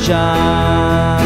shine.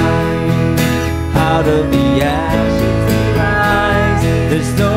Out of the ashes rise. There's no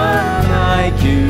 one like you.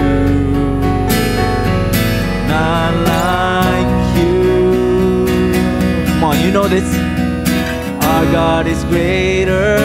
None like you. Come on, you know this. Our God is greater.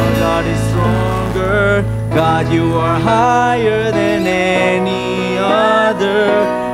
Our God is stronger. God, you are higher than any other.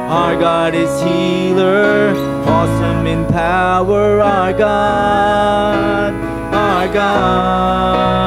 Our God is healer, awesome in power. Our God, our God.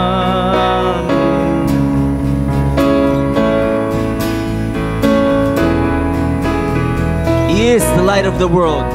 He is the light of the world.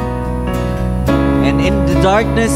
And in the darkness,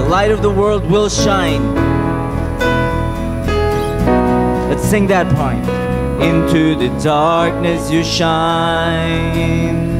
the light of the world will shine. Let's sing that part. Into the darkness you shine.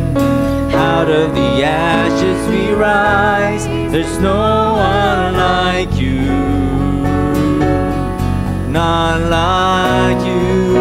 Out of ashes we rise. There's no one like you. not like you.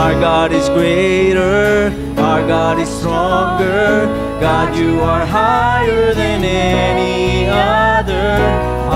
Our God is greater, our God is stronger. God, you are higher than any other.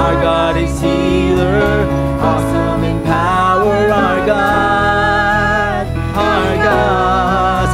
Our God is healer,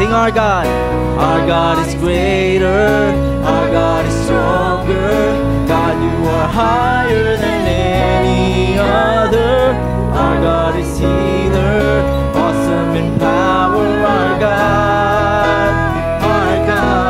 sing our God. Our God is greater, our God is stronger. God, you are higher than any other. Our God is healer, awesome in power. Our God, our God.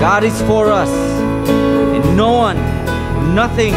God is for us, and no one, nothing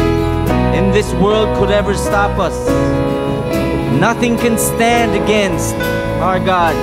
in this world could ever stop us. Nothing can stand against our God.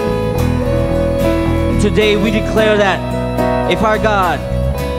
Today we declare that if our God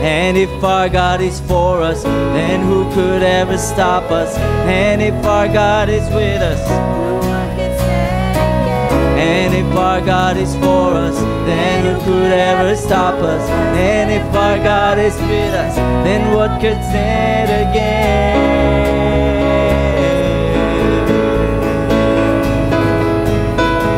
and if our God is for us, then who could ever stop us? And if our God is with us, and if our God is for us, then who could ever stop us? And if our God is with us, then what could stand again?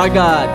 Our God.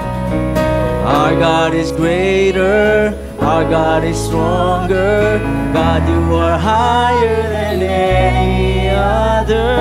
Our God is greater, our God is stronger. God, you are higher than any other.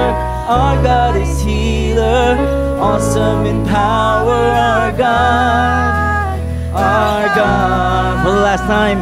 Our God is healer, awesome in power. Our God, our God. For the last time,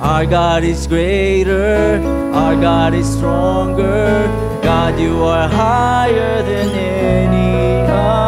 our God is greater, our God is stronger. God, you are higher than any other.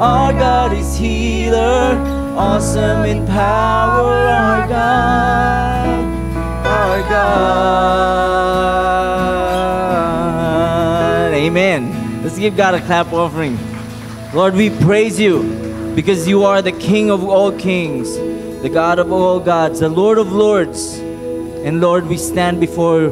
Our God is healer, awesome in power. Our God, our God. Amen. Let's give God a clap offering. Lord, we praise you because you are the King of all kings, the God of all gods, the Lord of lords. And Lord, we stand before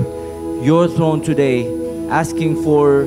your throne today asking for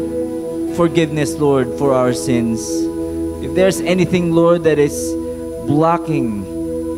forgiveness, Lord, for our sins. If there's anything, Lord, that is blocking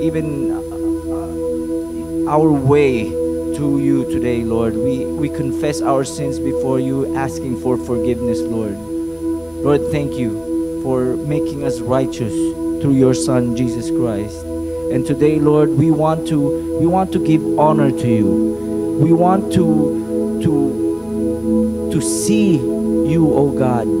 even uh, our way to you today, Lord, we, we confess our sins before you, asking for forgiveness, Lord. Lord, thank you for making us righteous through your Son, Jesus Christ. And today, Lord, we want to we want to give honor to you. We want to to to see you, oh God.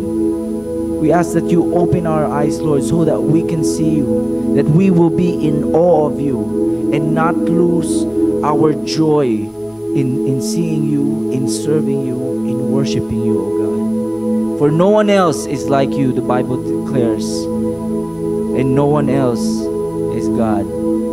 We ask that you open our eyes, Lord, so that we can see you, that we will be in awe of you and not lose our joy in, in seeing you, in serving you, in worshiping you, oh God. For no one else is like you, the Bible declares, and no one else is God.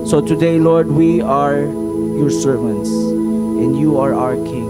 So today, Lord, we are your servants, and you are our King.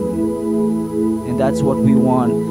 And that's what we want.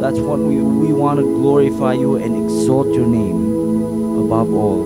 That's what we, we want to glorify you and exalt your name above all.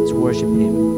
Let's worship him.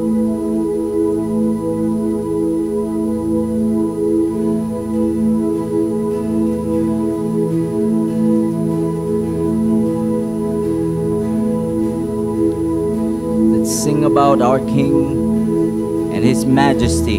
about our King and His majesty.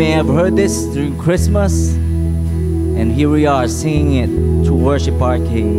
May have heard this during Christmas, and here we are singing it to worship our King.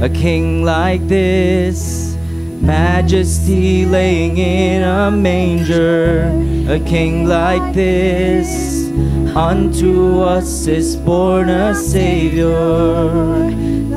A king like this, majesty laying in a manger. A king like this, unto us is born a Savior.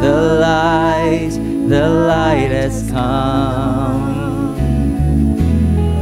The light, the light has come.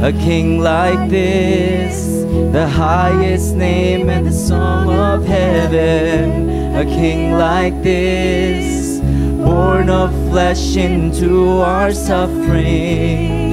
A king like this, the highest name and the song of heaven. A king like this, born of flesh into our suffering.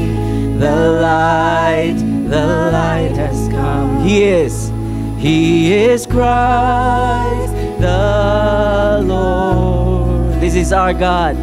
The light, the light has come. He is, He is Christ the Lord. This is our God.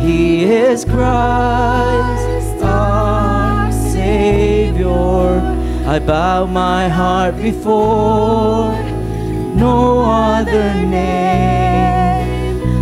He is Christ I bow my heart before no other name.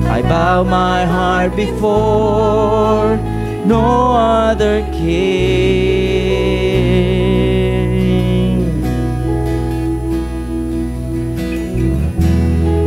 I bow my heart before no other king.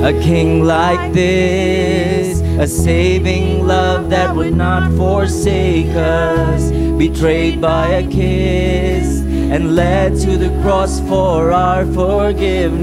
A king like this, a saving love that would not forsake us, betrayed by a kiss and led to the cross for our forgiveness.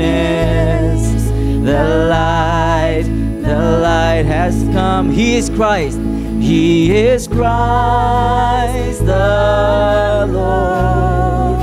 The light, the light has come. He is Christ. He is Christ the Lord.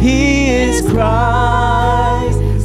He is Christ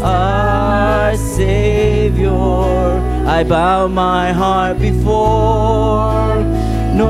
our Savior. I bow my heart before no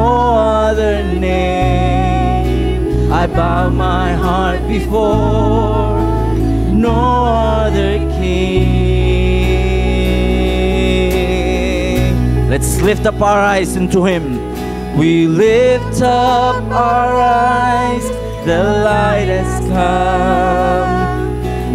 other name. I bow my heart before no other king. Let's lift up our eyes unto Him. We lift up our eyes, the light has come.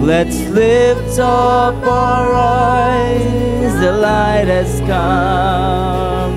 Let's lift up our eyes, the light has come.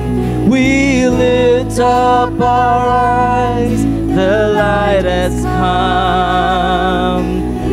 We lift up our eyes, the light has come.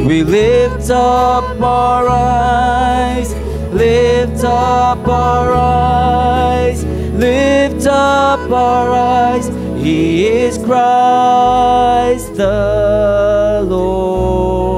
We lift up our eyes, lift up our eyes, lift up our eyes. He is Christ the Lord.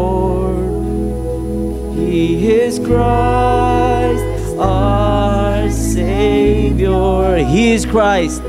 Is Christ our Savior. He is Christ.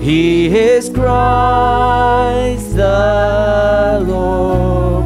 He is Christ the Lord.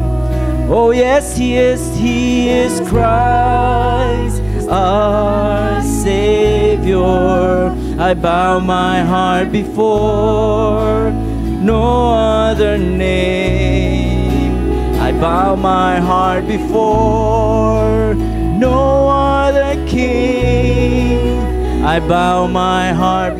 Oh, yes, He is. He is Christ our Savior. I bow my heart before no other name. I bow my heart before no other king. I bow my heart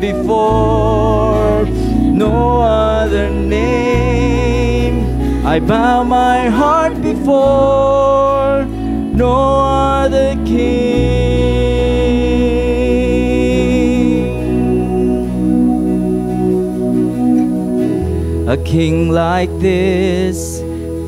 before no other name. I bow my heart before no other king. A king like this,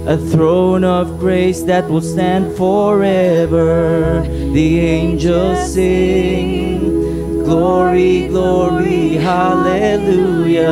a throne of grace that will stand forever. The angels sing, Glory, glory, hallelujah.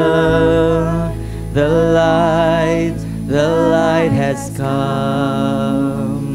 The light, the light has come.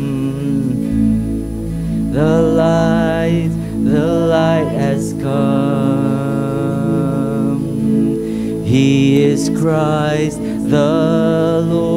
The light, the light has come. He is Christ the Lord.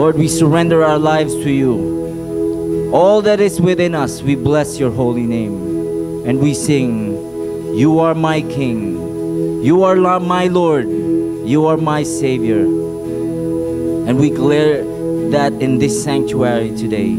Lord, we surrender our lives to you. All that is within us, we bless your holy name. And we sing, You are my King. You are my Lord. You are my Savior. And we declare that in this sanctuary today.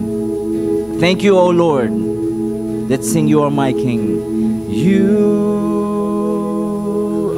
Thank you, O Lord. Let's sing, You are my King. You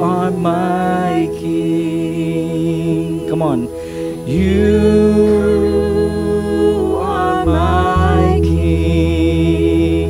are my King. Come on. You are my King,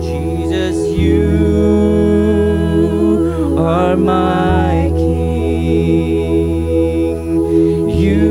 Jesus. You are my King. You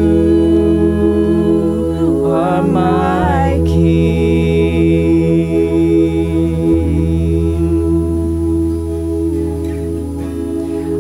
are my King.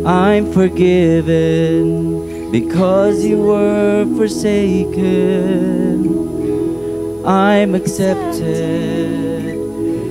I'm forgiven because you were forsaken. I'm accepted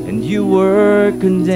and you were condemned.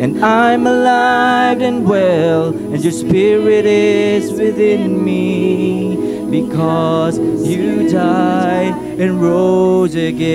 And I'm alive and well, and your spirit is within me because you died and rose again.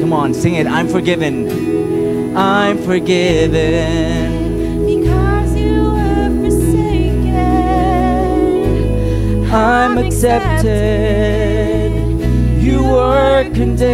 Come on, sing it. I'm forgiven. I'm forgiven. I'm accepted. You were condemned.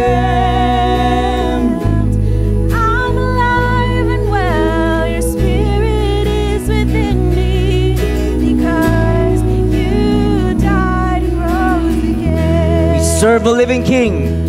I'm alive and well. Your spirit is within me. Because you died and rose again. We serve a living King.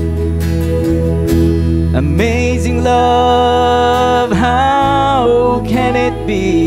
Amazing love, how can it be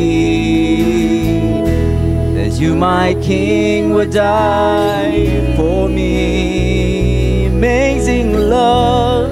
that you, my King, would die for me? Amazing love.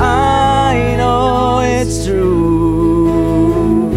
I know it's true,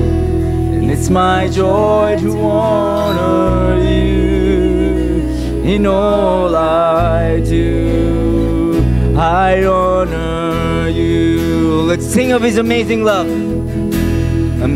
and it's my joy to honor you in all I do. I honor you. Let's sing of His amazing love.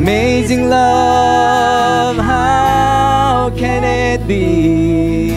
Amazing love, how can it be?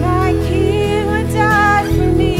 My King, would die for me.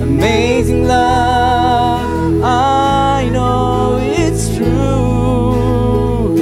Amazing love, I know it's true.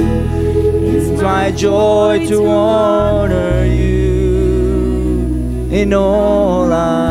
It's my joy to honor you in all I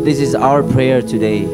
Lord, this is our prayer today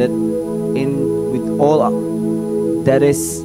that in with all uh, that is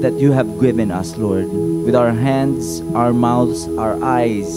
that you have given us, Lord, with our hands, our mouths, our eyes,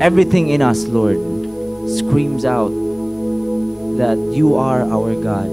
everything in us, Lord, screams out that you are our God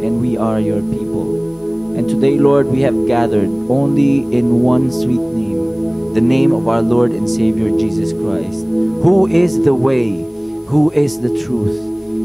and we are your people. And today, Lord, we have gathered only in one sweet name, the name of our Lord and Savior Jesus Christ, who is the way, who is the truth,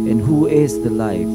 and who is the life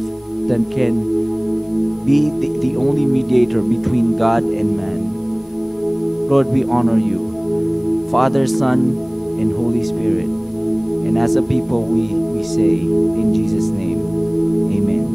that can be the, the only mediator between God and man. Lord, we honor you, Father, Son, and Holy Spirit. And as a people, we, we say, in Jesus' name, Amen.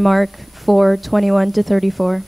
Mark 4 21 to 34.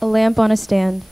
A lamp on a stand.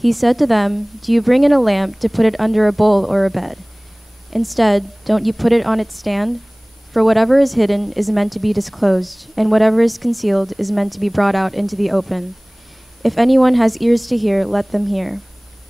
He said to them, Do you bring in a lamp to put it under a bowl or a bed? Instead, don't you put it on its stand? For whatever is hidden is meant to be disclosed, and whatever is concealed is meant to be brought out into the open. If anyone has ears to hear, let them hear.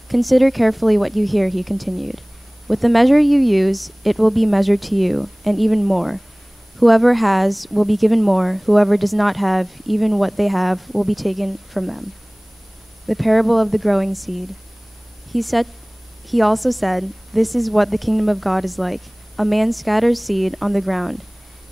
Consider carefully what you hear, he continued. With the measure you use, it will be measured to you, and even more. Whoever has will be given more, whoever does not have, even what they have, will be taken from them. The parable of the growing seed. He said he also said, This is what the kingdom of God is like. A man scatters seed on the ground.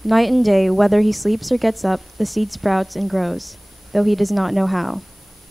Night and day, whether he sleeps or gets up, the seed sprouts and grows, though he does not know how.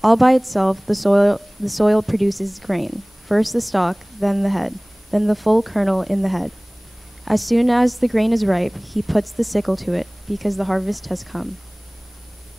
All by itself the soil the soil produces grain, first the stalk, then the head, then the full kernel in the head. As soon as the grain is ripe, he puts the sickle to it, because the harvest has come.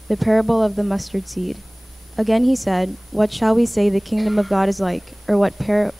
The parable of the mustard seed. Again he said, What shall we say the kingdom of God is like, or what par-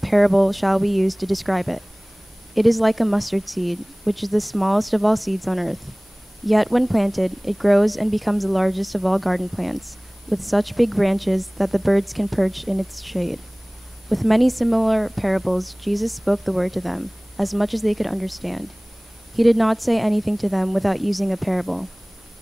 parable shall we use to describe it? It is like a mustard seed, which is the smallest of all seeds on earth. Yet when planted, it grows and becomes the largest of all garden plants, with such big branches that the birds can perch in its shade. With many similar parables, Jesus spoke the word to them, as much as they could understand. He did not say anything to them without using a parable.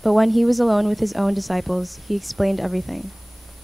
But when he was alone with his own disciples, he explained everything.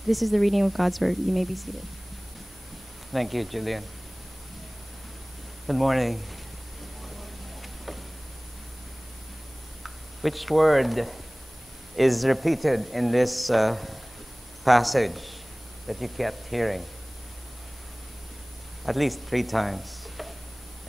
This is the reading of God's word. You may be seated. Thank you, Julian. Good morning. Which word is repeated in this uh, passage that you kept hearing? at least three times.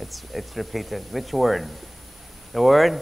It's, it's repeated. Which word? The word?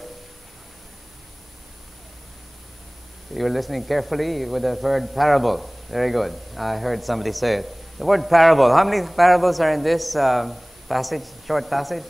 You were listening carefully, you would have heard parable. Very good. I heard somebody say it. The word parable. How many parables are in this um, passage, short passage?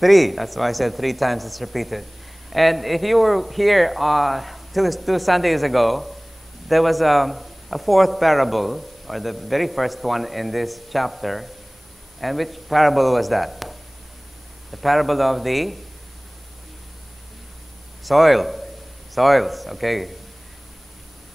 Three. That's why I said three times it's repeated. And if you were here uh, two, two Sundays ago, there was a, a fourth parable, or the very first one in this chapter. And which parable was that? The parable of the soil. Soils, okay.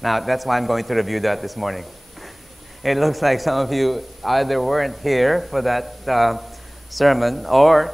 Now, that's why I'm going to review that this morning. It looks like some of you either weren't here for that uh, sermon or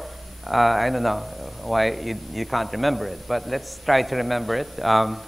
uh, I don't know why you, you can't remember it, but let's try to remember it. Um,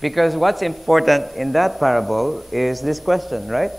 because what's important in that parable is this question, right?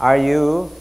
Are you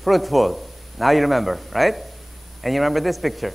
fruitful? Now you remember, right? And you remember this picture.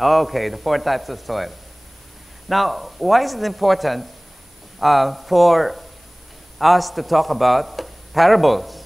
Okay, the four types of soil. Now, why is it important uh, for us to talk about parables?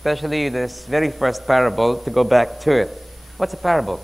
Especially this very first parable, to go back to it. What's a parable?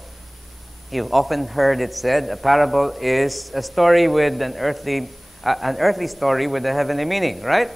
You've often heard it said a parable is a story with an earthly, uh, an earthly story with a heavenly meaning, right?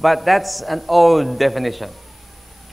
But that's an old definition.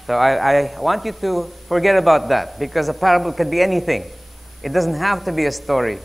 So I, I want you to forget about that because a parable could be anything. It doesn't have to be a story.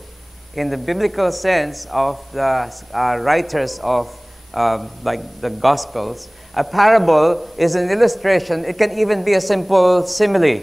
In the biblical sense of the uh, writers of um, like the Gospels, a parable is an illustration. It can even be a simple simile.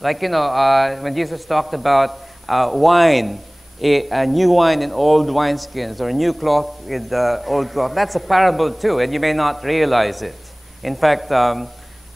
Like, you know, uh, when Jesus talked about uh, wine, a, a, new wine in old wineskins, or new cloth with uh, old cloth, that's a parable too, and you may not realize it. In fact, um,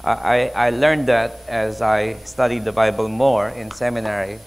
I, I learned that as I studied the Bible more in seminary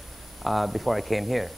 uh, before I came here.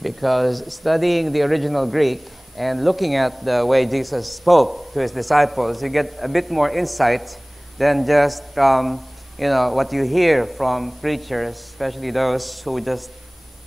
Because studying the original Greek and looking at the way Jesus spoke to his disciples, you get a bit more insight than just um, you know, what you hear from preachers, especially those who just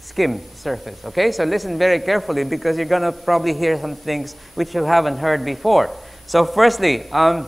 skim the surface. Okay, so listen very carefully because you're going to probably hear some things which you haven't heard before. So, firstly, um,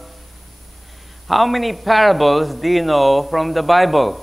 how many parables do you know from the Bible?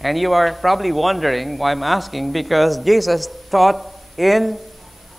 And you are probably wondering why I'm asking because Jesus taught in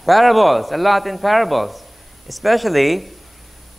parables, a lot in parables, especially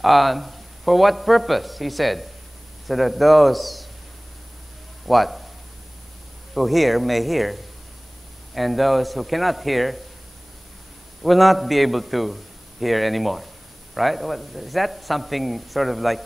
uh, for what purpose, he said, so that those what? Who hear may hear, and those who cannot hear will not be able to hear anymore. Right? Is that something sort of like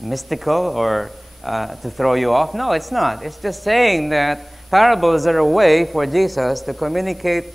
mystical or uh, to throw you off? No, it's not. It's just saying that parables are a way for Jesus to communicate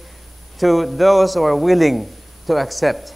to those who are willing to accept.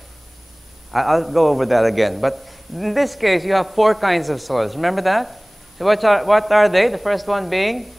I'll go over that again. But in this case, you have four kinds of soils. Remember that? So what are, what are they? The first one being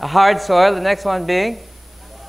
a hard soil, the next one being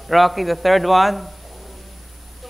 rocky, the third one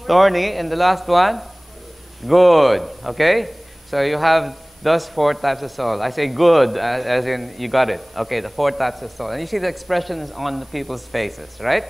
thorny, and the last one good. Okay? So you have those four types of soil. I say good as, as in you got it. Okay, the four types of soil. And you see the expressions on the people's faces, right?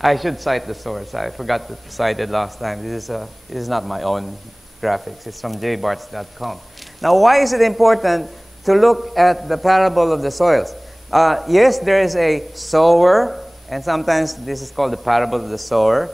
I should cite the source. I forgot to cite it last time. This is, a, this is not my own graphics. It's from jbarts.com. Now, why is it important to look at the parable of the soils? Uh, yes, there is a sower, and sometimes this is called the parable of the sower.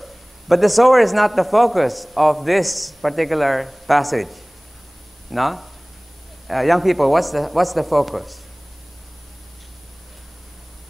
But the sower is not the focus of this particular passage. No? Uh, young people, what's the, what's the focus?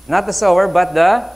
Not the sower, but the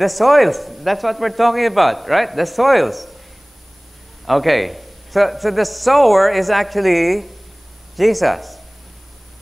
the soils. That's what we're talking about, right? The soils. Okay. So, so the sower is actually Jesus.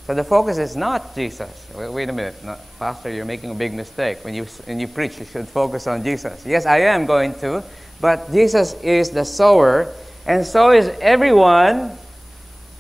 So the focus is not Jesus. Wait, wait a minute, no, Pastor, you're making a big mistake. When you, when you preach, you should focus on Jesus. Yes, I am going to, but Jesus is the sower, and so is everyone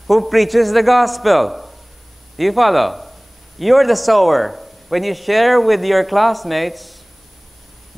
who preaches the gospel. Do you follow? You're the sower. When you share with your classmates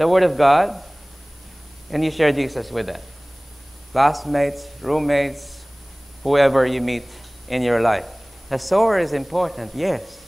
the Word of God, and you share Jesus with them classmates, roommates, whoever you meet in your life. The sower is important, yes.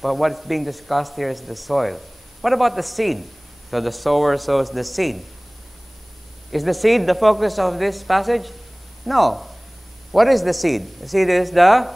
But what's being discussed here is the soil. What about the seed? So the sower sows the seed. Is the seed the focus of this passage? No. What is the seed? The seed is the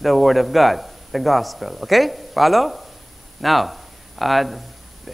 the Word of God, the Gospel. Okay? Follow? Now, uh,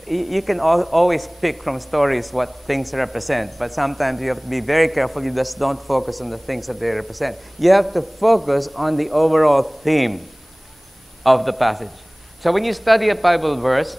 you can al- always pick from stories what things represent, but sometimes you have to be very careful. You just don't focus on the things that they represent. You have to focus on the overall theme of the passage. So when you study a Bible verse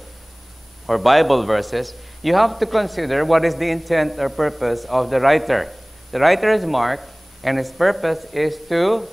or Bible verses, you have to consider what is the intent or purpose of the writer. The writer is Mark, and his purpose is to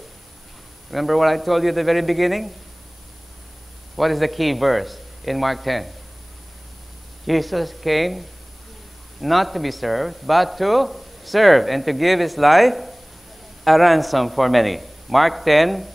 remember what I told you at the very beginning? What is the key verse in Mark 10? Jesus came not to be served, but to serve and to give his life a ransom for many. Mark 10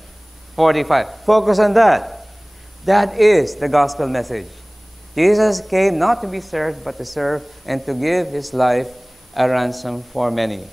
45. Focus on that. That is the gospel message. Jesus came not to be served, but to serve and to give his life a ransom for many.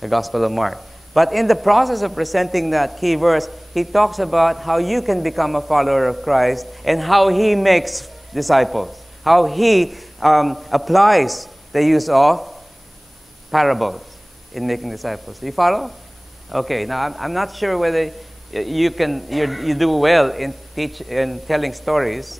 The Gospel of Mark. But in the process of presenting that key verse, he talks about how you can become a follower of Christ and how he makes disciples, how he um, applies the use of parables in making disciples. Do you follow? Okay, now I'm, I'm not sure whether you can you do well in teach in telling stories,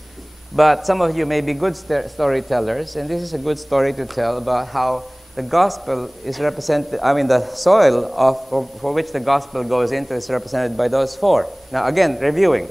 but some of you may be good st- storytellers, and this is a good story to tell about how the gospel is represented. I mean, the soil of for, for which the gospel goes into is represented by those four. Now, again, reviewing.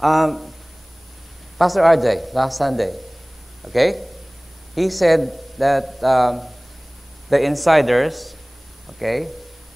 Um, Pastor RJ last Sunday, okay, he said that um, the insiders, okay,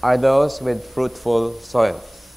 are those with fruitful soils.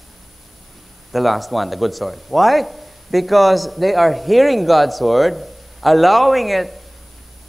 The last one, the good soil. Why? Because they are hearing God's word, allowing it,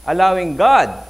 allowing God.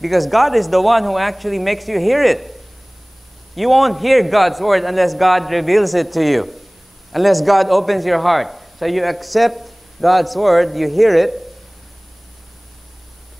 Because God is the one who actually makes you hear it. You won't hear God's word unless God reveals it to you, unless God opens your heart. So you accept God's word, you hear it,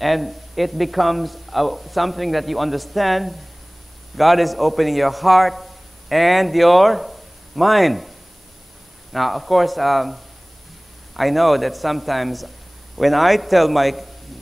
and it becomes uh, something that you understand. God is opening your heart and your mind. Now, of course, um, I know that sometimes when I tell my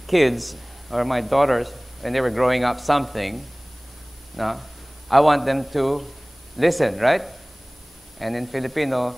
kids or my daughters when they were growing up something, no, I want them to listen, right? And in Filipino,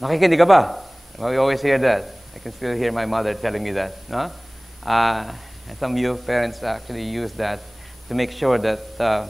nakikinig ka ba? Well, we always hear that. I can still hear my mother telling me that. No? Uh, some of you parents actually use that to make sure that uh,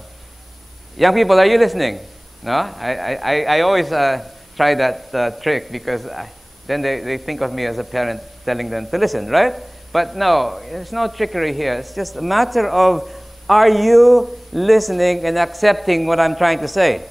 young people, are you listening? No? I, I, I always uh, try that uh, trick because I, then they, they think of me as a parent telling them to listen, right? But no, there's no trickery here. It's just a matter of are you listening and accepting what I'm trying to say?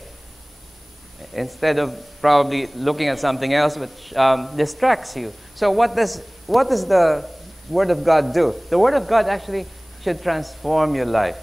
Instead of probably looking at something else which um, distracts you. So, what does, what does the Word of God do? The Word of God actually should transform your life.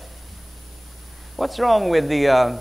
What's wrong with the, um,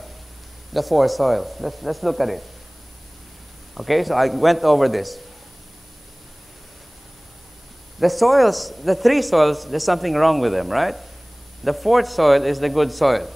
the four soils? Let's, let's look at it. Okay, so I went over this. The soils, the three soils, there's something wrong with them, right? The fourth soil is the good soil.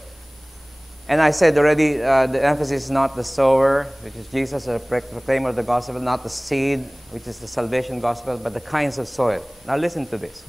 And I said already, uh, the emphasis is not the sower, which is Jesus, the proclaimer of the gospel, not the seed, which is the salvation gospel, but the kinds of soil. Now listen to this.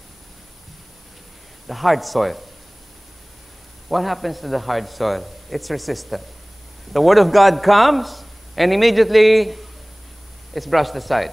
The hard soil. What happens to the hard soil? It's resistant. The word of God comes, and immediately it's brushed aside.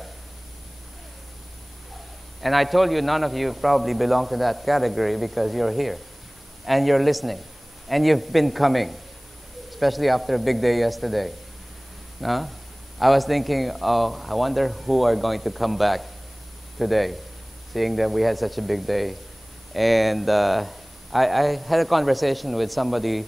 And I told you none of you probably belong to that category because you're here and you're listening and you've been coming, especially after a big day yesterday. No? I was thinking, oh, I wonder who are going to come back today, seeing that we had such a big day. And uh, I, I, had a conversation with somebody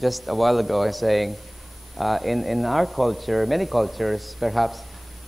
just a while ago saying, uh, in, in our culture, many cultures perhaps,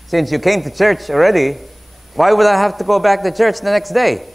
since you came to church already, why would I have to go back to church the next day?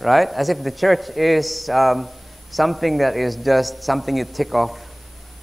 Right? As if the church is um, something that is just something you tick off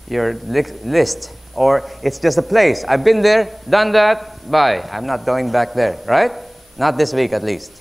your li- list. Or it's just a place. I've been there, done that, bye. I'm not going back there, right? Not this week at least.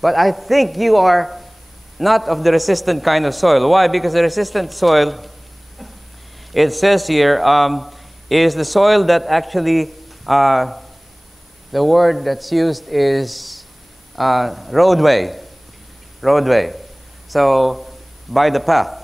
But I think you are not of the resistant kind of soil. Why? Because the resistant soil, it says here, um, is the soil that actually uh, the word that's used is uh, roadway. Roadway. So, by the path.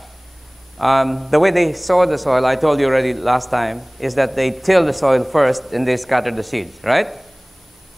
Um, the way they sow the soil, I told you already last time, is that they till the soil first and they scatter the seeds, right?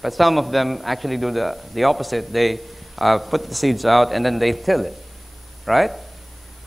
But some of them actually do the, the opposite. They uh, put the seeds out and then they till it, right?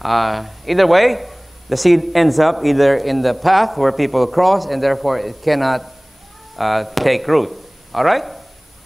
Uh, either way, the seed ends up either in the path where people cross and therefore it cannot uh, take root, all right?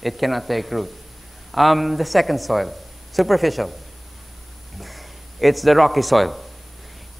It cannot take root. Um, the second soil, superficial. It's the rocky soil.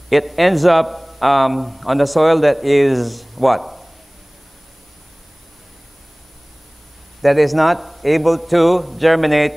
It ends up um, on the soil that is what? That is not able to germinate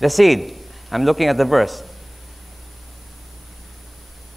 the seed. I'm looking at the verse.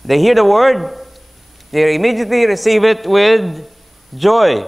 They hear the word, they immediately receive it with joy.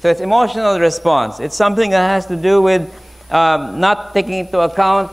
So it's emotional response. It's something that has to do with um, not taking into account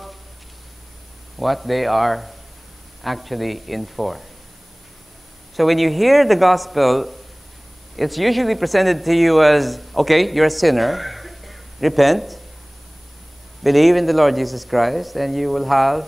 what they are actually in for. So when you hear the gospel, it's usually presented to you as okay, you're a sinner, repent, believe in the Lord Jesus Christ, and you will have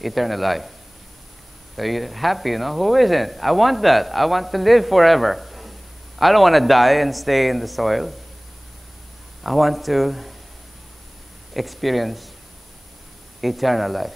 eternal life. So you're happy, you know? Who isn't? I want that. I want to live forever. I don't want to die and stay in the soil. I want to experience eternal life.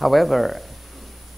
However,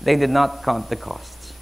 they did not count the costs.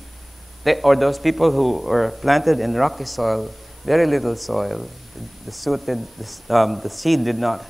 They, or those people who were planted in rocky soil, very little soil, the, suited, the, um, the seed did not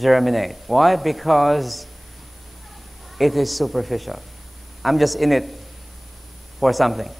germinate. Why? Because it is superficial. I'm just in it for something.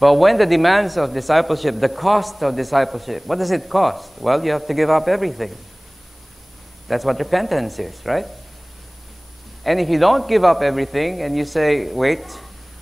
But when the demands of discipleship, the cost of discipleship, what does it cost? Well, you have to give up everything. That's what repentance is, right? And if you don't give up everything and you say, wait,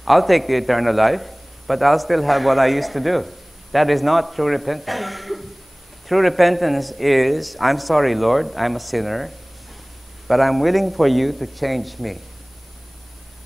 I'll take the eternal life, but I'll still have what I used to do, that is not true repentance. True repentance is, I'm sorry, Lord, I'm a sinner, but I'm willing for you to change me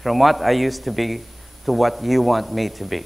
from what I used to be to what you want me to be.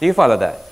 Do you follow that?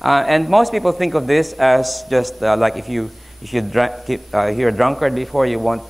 Uh, and most people think of this as just uh, like if you if you drank, uh, you're a drunkard before, you won't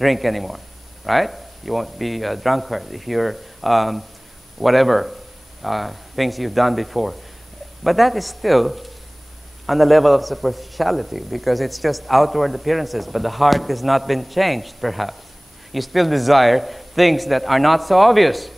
drink anymore, right? You won't be a drunkard if you're um, whatever uh, things you've done before. But that is still on the level of superficiality because it's just outward appearances, but the heart has not been changed, perhaps. You still desire things that are not so obvious.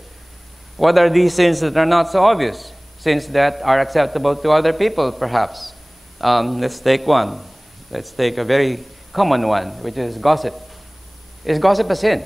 What are these sins that are not so obvious? Sins that are acceptable to other people, perhaps. Um, let's take one. Let's take a very common one, which is gossip. Is gossip a sin?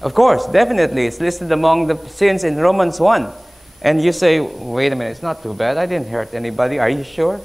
Of course, definitely. It's listed among the sins in Romans 1. And you say, wait a minute, it's not too bad. I didn't hurt anybody. Are you sure?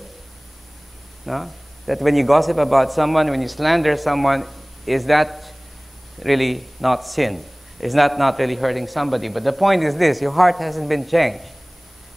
No? That when you gossip about someone, when you slander someone, is that really not sin? Is that not really hurting somebody? But the point is this your heart hasn't been changed.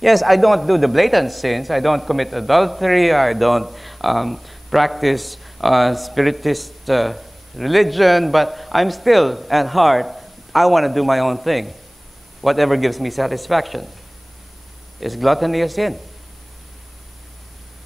Yes, I don't do the blatant sins. I don't commit adultery. I don't um, practice uh, spiritist uh, religion, but I'm still at heart, I want to do my own thing. Whatever gives me satisfaction. Is gluttony a sin?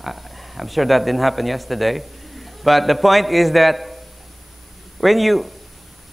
I'm sure that didn't happen yesterday. But the point is that when you,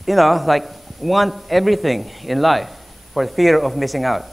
you know, like want everything in life for fear of missing out,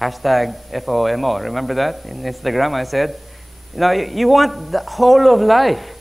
hashtag FOMO, remember that in Instagram I said, you know, you want the whole of life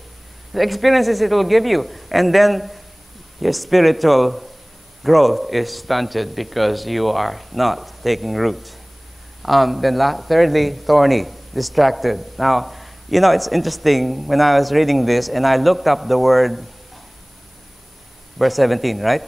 the experiences it will give you. And then your spiritual growth is stunted because you are not taking root. Um, then, thirdly, thorny, distracted. Now, you know, it's interesting when I was reading this and I looked up the word, verse 17, right?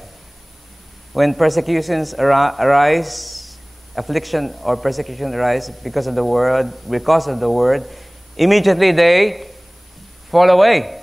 When persecutions ar- arise, affliction or persecution arise because of the word, because of the word, immediately they fall away.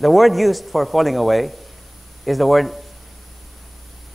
The word used for falling away is the word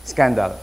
scandal.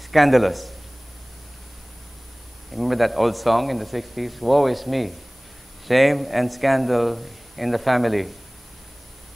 Scandalous. Remember that old song in the 60s? Woe is me. Shame and scandal in the family.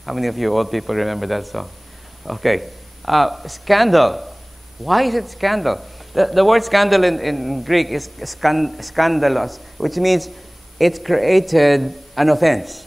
How many of you old people remember that song? Okay. Uh, scandal. Why is it scandal? The, the word scandal in, in Greek is scan, scandalous, which means it created an offense.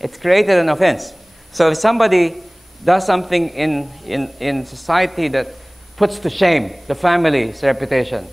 It's created an offense. So if somebody does something in, in, in society that puts to shame the family's reputation,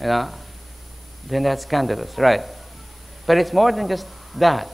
you know, then that's scandalous, right? But it's more than just that.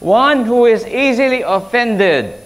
One who is easily offended,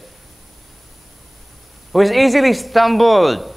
who is easily stumbled,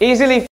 easily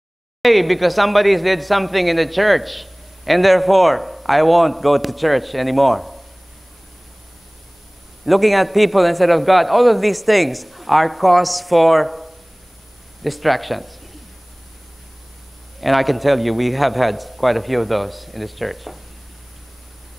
because somebody did something in the church, and therefore I won't go to church anymore. Looking at people instead of God, all of these things are cause for distractions. And I can tell you, we have had quite a few of those in this church.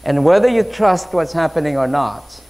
And whether you trust what's happening or not,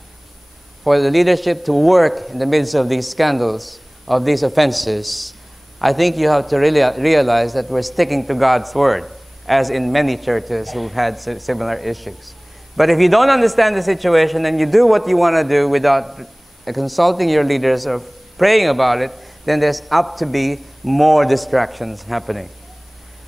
for the leadership to work in the midst of these scandals, of these offenses, I think you have to really realize that we're sticking to God's word, as in many churches who've had similar issues. But if you don't understand the situation and you do what you want to do without consulting your leaders or praying about it, then there's up to be more distractions happening.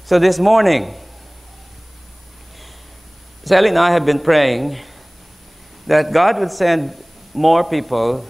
So this morning, Sally and I have been praying that God would send more people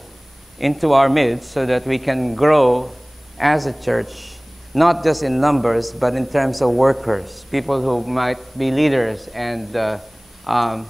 into our midst so that we can grow as a church, not just in numbers, but in terms of workers, people who might be leaders and uh, um,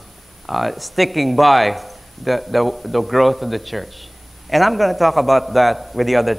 uh, sticking by the, the, the growth of the church. And I'm going to talk about that with the other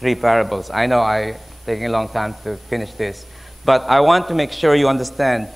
three parables. I know I'm taking a long time to finish this, but I want to make sure you understand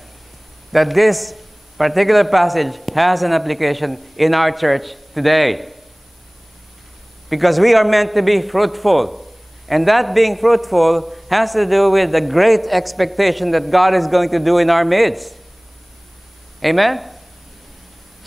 that this particular passage has an application in our church today. Because we are meant to be fruitful. And that being fruitful has to do with the great expectation that God is going to do in our midst. Amen?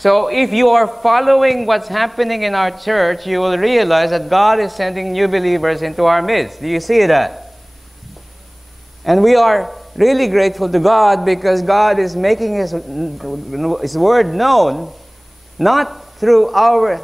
So if you are following what's happening in our church, you will realize that God is sending new believers into our midst. Do you see that? And we are really grateful to God because God is making His, His Word known not through our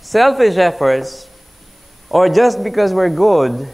selfish efforts or just because we're good,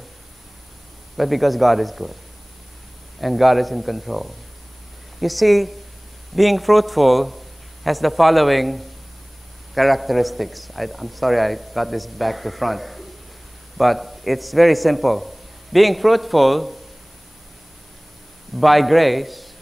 but because God is good and God is in control. You see, being fruitful has the following characteristics. I, am sorry I got this back to front, but it's very simple. Being fruitful by grace,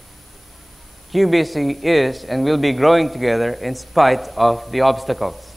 QBC is and will be growing together in spite of the obstacles.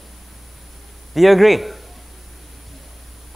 Do you agree?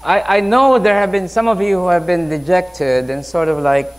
I, I know there have been some of you who have been dejected and sort of like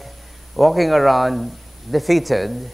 walking around defeated.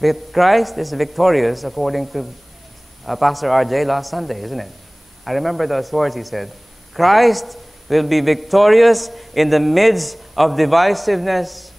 But Christ is victorious according to uh, Pastor RJ last Sunday, isn't it? I remember those words he said. Christ will be victorious in the midst of divisiveness,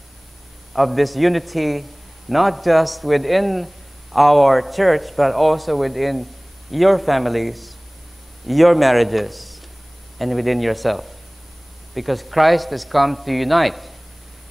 of disunity, not just within our church, but also within your families, your marriages, and within yourself. Because Christ has come to unite.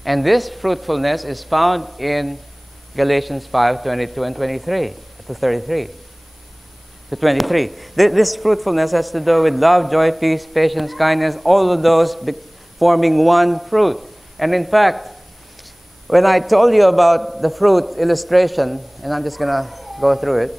And this fruitfulness is found in Galatians 5 22 and 23 to 33 to 23. This fruitfulness has to do with love, joy, peace, patience, kindness, all of those forming one fruit. And in fact, when I told you about the fruit illustration, and I'm just going to go through it.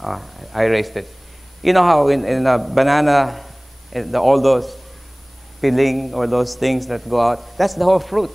Oh, I erased it. You know how in, in a banana, in the, all those peeling or those things that go out, that's the whole fruit.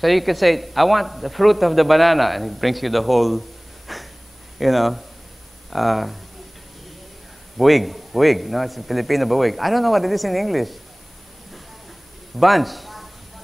So you could say, I want the fruit of the banana, and it brings you the whole you know, uh, buig, buig, no, it's in Filipino buig. I don't know what it is in English. Bunch.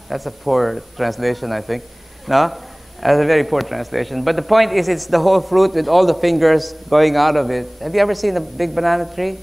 That's a poor translation, I think. No? That's a very poor translation. But the point is, it's the whole fruit with all the fingers going out of it. Have you ever seen a big banana tree?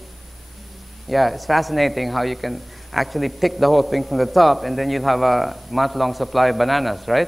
Yeah, it's fascinating how you can actually pick the whole thing from the top and then you'll have a month long supply of bananas, right?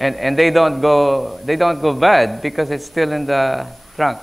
and, and they don't go they don't go bad because it's still in the trunk.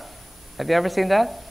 Have you ever seen that?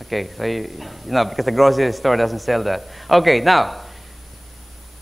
Okay, so you, you know because the grocery store doesn't sell that. Okay, now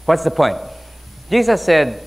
what's the point? Jesus said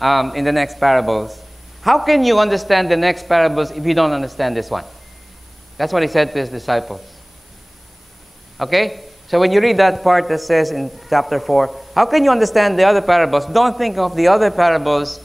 um, in the next parables, how can you understand the next parables if you don't understand this one? That's what he said to his disciples. Okay? So when you read that part that says in chapter 4, how can you understand the other parables? Don't think of the other parables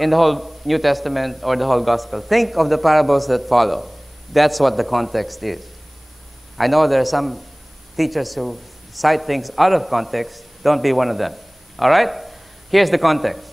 in the whole New Testament or the whole gospel. Think of the parables that follow. That's what the context is. I know there are some teachers who cite things out of context. Don't be one of them. All right? Here's the context.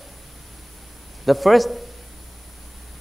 The first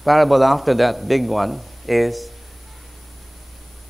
parable after that big one is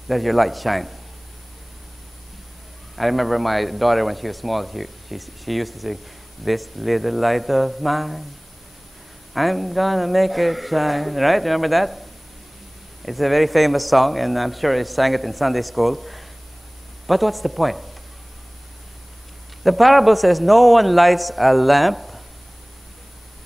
let your light shine. I remember my daughter when she was small, she, she, she used to sing, This little light of mine, I'm gonna make it shine. Right? Remember that? It's a very famous song, and I'm sure I sang it in Sunday school. But what's the point? The parable says no one lights a lamp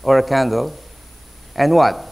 or a candle and what?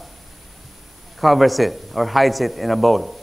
Covers it or hides it in a bowl.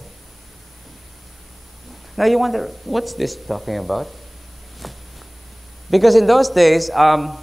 Now you wonder, what's this talking about? Because in those days, um,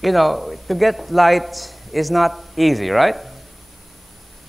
you know, to get light is not easy, right?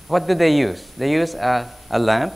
What do they use? They use a, a lamp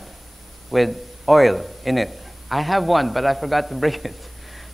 with oil in it. I have one, but I forgot to bring it.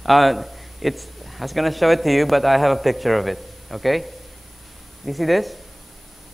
Uh, it's, I was going to show it to you, but I have a picture of it. Okay? You see this?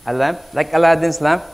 A lamp, like Aladdin's lamp,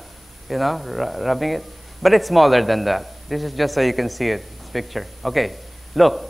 you know, rubbing it. But it's smaller than that. This is just so you can see it, this picture. Okay, look.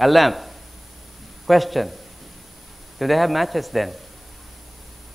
A lamp. Question. Do they have matches then?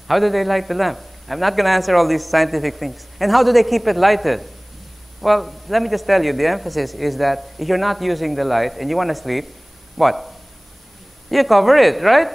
How do they light the lamp? I'm not going to answer all these scientific things. And how do they keep it lighted? Well, let me just tell you, the emphasis is that if you're not using the light and you want to sleep, what? You cover it, right?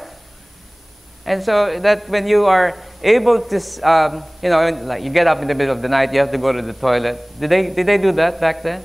And so that when you are able to, um, you know, like you get up in the middle of the night, you have to go to the toilet. Did they, did they do that back then?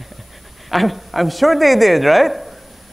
I'm, I'm sure they did, right?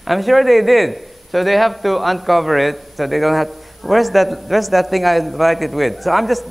I'm sure they did. So they have to uncover it so they don't have. Where's that, where's that thing I write it with? So I'm just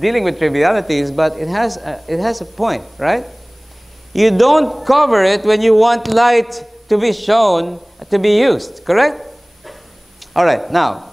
dealing with trivialities, but it has a, it has a point, right? You don't cover it when you want light to be shown, to be used, correct? All right, now,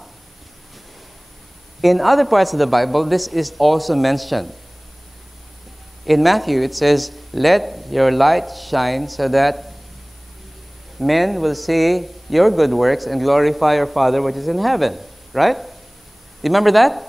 in other parts of the Bible, this is also mentioned. In Matthew, it says, Let your light shine so that men will see your good works and glorify your Father which is in heaven. Right? Remember that?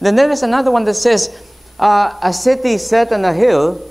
Then there is another one that says, uh, A city set on a hill,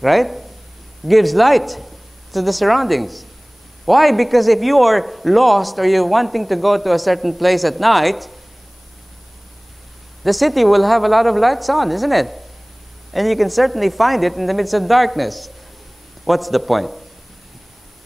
right, gives light to the surroundings. Why? Because if you are lost or you're wanting to go to a certain place at night, the city will have a lot of lights on, isn't it? And you can certainly find it in the midst of darkness. What's the point?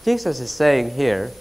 Jesus is saying here,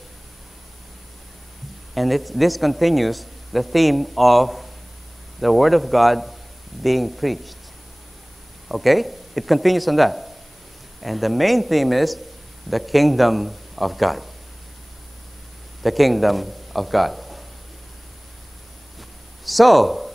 and this continues the theme of the Word of God being preached. Okay? It continues on that. And the main theme is the kingdom of God the kingdom of God. So,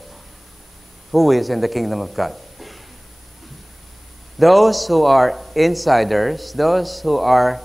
who is in the kingdom of God? Those who are insiders, those who are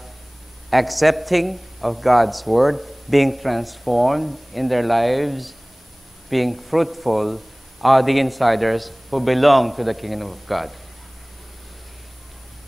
accepting of God's word, being transformed in their lives, being fruitful, are the insiders who belong to the kingdom of God.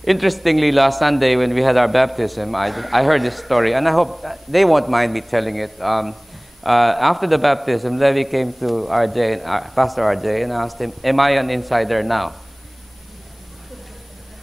Interestingly, last Sunday when we had our baptism, I, I heard this story, and I hope they won't mind me telling it. Um, uh, after the baptism, Levi came to RJ, uh, Pastor RJ, and asked him, Am I an insider now?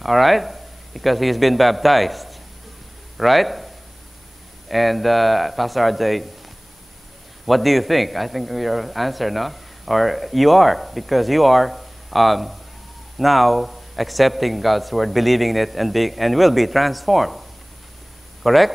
All right? Because he's been baptized. Right? And uh, Pastor RJ, what do you think? I think your answer, no? Or you are, because you are um, now accepting God's word, believing in it, and, be, and will be transformed. Correct?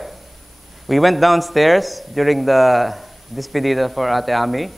We went downstairs during the Despedida for Ate Ami,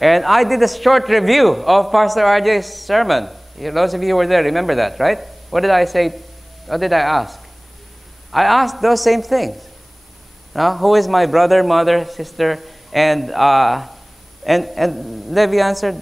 and I did a short review of Pastor RJ's sermon. Those of you who were there remember that, right? What did I say? What did I ask? I asked those same things. Uh, who is my brother, mother, sister? And, uh, and, and Levi answered,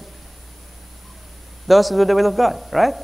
those who do the will of God, right?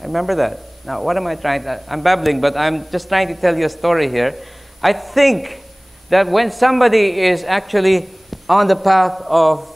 I remember that. Now, what am I trying to? I'm babbling, but I'm just trying to tell you a story here. I think that when somebody is actually on the path of,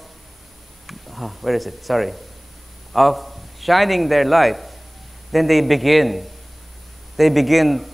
oh, where is it? Sorry, of shining their light, then they begin, they begin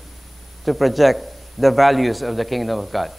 to project the values of the kingdom of God.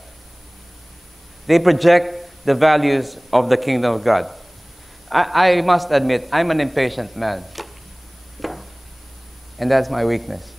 They project the values of the kingdom of God. I, I must admit, I'm an impatient man. And that's my weakness.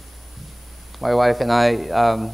My wife and I um,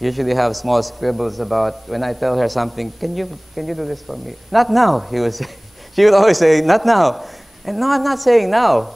usually have small squibbles about when I tell her something, can you, can you do this for me? Not now, he would say. She would always say, not now. And no, I'm not saying now.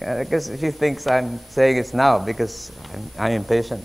Because she thinks I'm saying it's now because I'm, I'm impatient.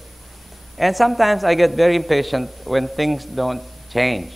And sometimes I get very impatient when things don't change,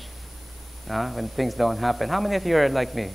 uh, when things don't happen. How many of you are like me?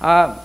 Uh,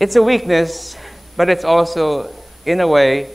it's a weakness, but it's also, in a way,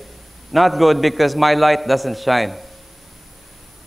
not good because my light doesn't shine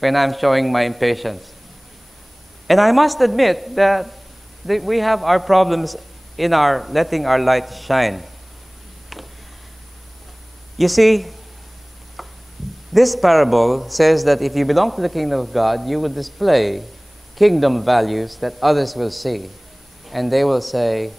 when I'm showing my impatience. And I must admit that we have our problems in our letting our light shine. You see, this parable says that if you belong to the kingdom of God, you will display kingdom values that others will see. And they will say,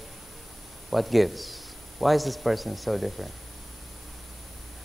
What gives? Why is this person so different?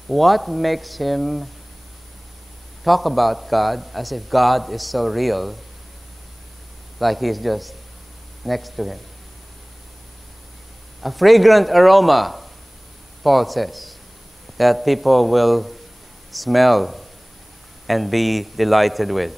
What makes him talk about God as if God is so real, like he's just next to him. A fragrant aroma, Paul says, that people will smell and be delighted with.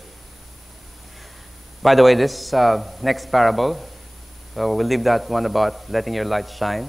By the way, this uh, next parable, so we'll leave that one about letting your light shine.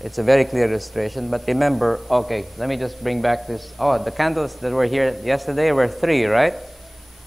It's a very clear illustration, but remember, okay, let me just bring back this. Oh, the candles that were here yesterday were three, right?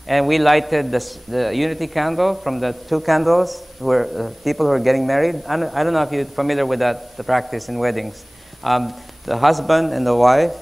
and we lighted the, the unity candle from the two candles who uh, people who are getting married. I don't, I don't, know if you're familiar with that, the practice in weddings. Um, the husband and the wife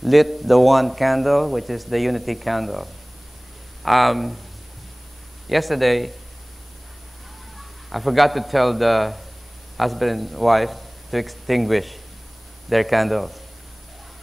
lit the one candle, which is the unity candle. Um, yesterday, I forgot to tell the husband and wife to extinguish their candles.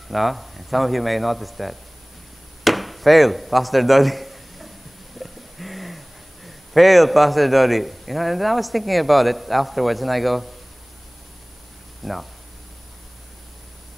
No? And some of you may notice that. Fail, Pastor Dodie. Fail, Pastor Dodie. You know, and I was thinking about it afterwards, and I go, no.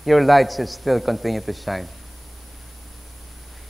Your light should still continue to shine.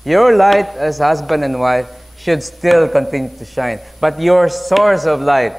Your light as husband and wife should still continue to shine. But your source of light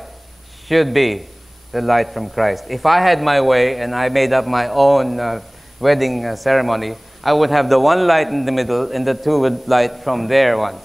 should be the light from Christ. If I had my way and I made up my own uh, wedding uh, ceremony, I would have the one light in the middle and the two would light from there once.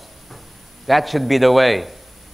That should be the way.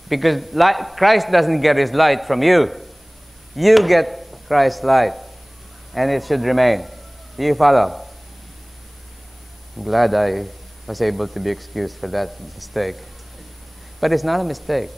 Because light, Christ doesn't get his light from you. You get Christ's light. And it should remain. Do you follow? I'm glad I was able to be excused for that mistake. But it's not a mistake.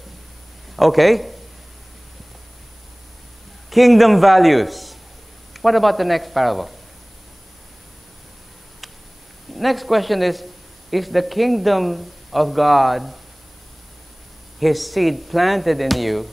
Okay? Kingdom values. What about the next parable? Next question is Is the kingdom of God his seed planted in you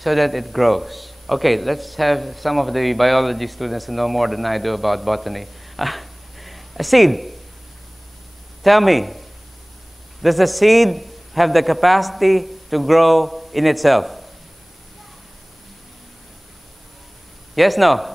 so that it grows. Okay, let's have some of the biology students who know more than I do about botany. a seed. Tell me, does a seed have the capacity to grow in itself? Yes, no?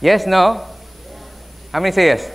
Yes, no? How many say yes?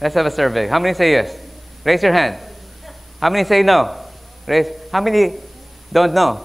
Let's have a survey. How many say yes? Raise your hand. How many say no? Raise. How many don't know?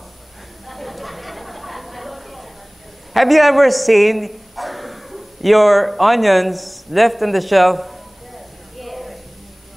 Have you ever seen your onions left on the shelf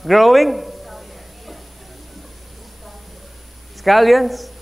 growing? Scallions?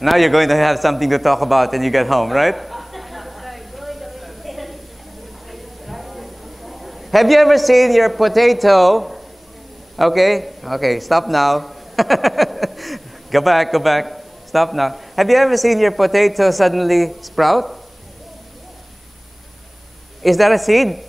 Now you're going to have something to talk about when you get home, right? Have you ever seen your potato? Okay, okay, stop now. go back, go back. Stop now. Have you ever seen your potato suddenly sprout? Is that a seed?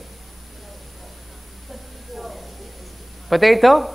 Potato?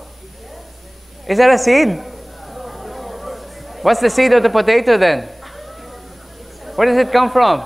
Is that a seed? What's the seed of the potato then? Where does it come from?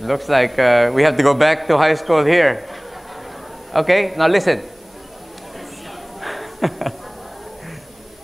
Looks like uh, we have to go back to high school here. Okay, now listen.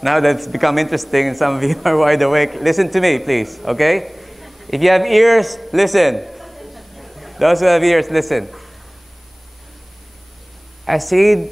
now that's become interesting and some of you are wide awake. Listen to me, please, okay? If you have ears, listen. Those who have ears, listen. A seed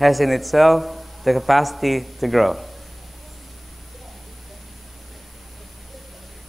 has in itself the capacity to grow.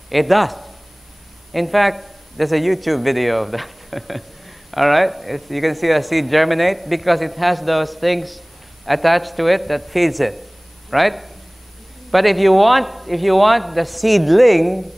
It does. In fact, there's a YouTube video of that. All right? It's, you can see a seed germinate because it has those things attached to it that feeds it. Right? But if you want, if you want the seedling,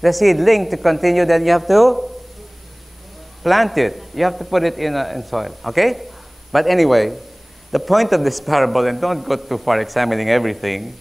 the seedling to continue, then you have to plant it. You have to put it in, a, in soil. Okay? But anyway, the point of this parable, and don't go too far examining everything,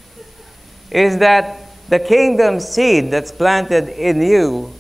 is that the kingdom seed that's planted in you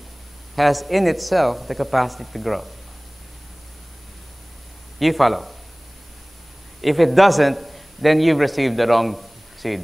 has in itself the capacity to grow. You follow. If it doesn't, then you've received the wrong seed.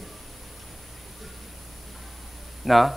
No?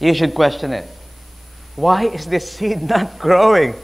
You should question it. Why is this seed not growing?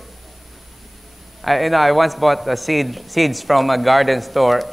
I, you know, I once bought a seed, seeds from a garden store,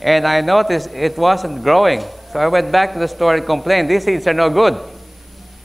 and I noticed it wasn't growing. So I went back to the store and complained, these seeds are no good.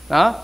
Huh?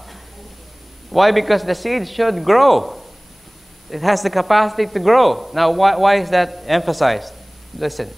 Why? Because the seeds should grow. It has the capacity to grow. Now, why, why is that emphasized? Listen.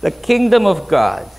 The kingdom of God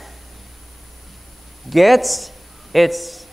gets its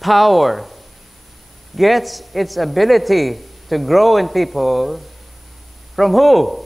power, gets its ability to grow in people from who?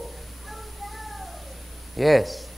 Yes.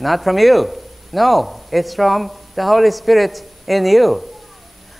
Not from you. No, it's from the Holy Spirit in you.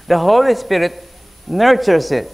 The Holy Spirit nurtures it.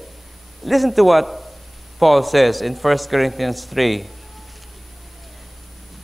Listen to what Paul says in 1 Corinthians 3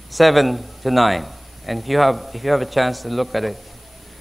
7 to 9. And if you have, if you have a chance to look at it,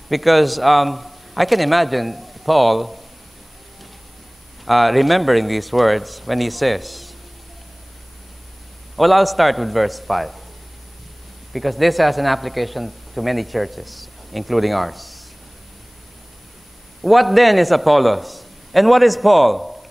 because um, I can imagine Paul uh, remembering these words when he says, Well, I'll start with verse 5 because this has an application to many churches, including ours. What then is Apollos? And what is Paul?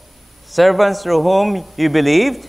Servants through whom you believed,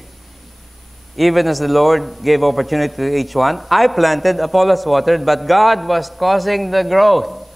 even as the Lord gave opportunity to each one. I planted, Apollos watered, but God was causing the growth.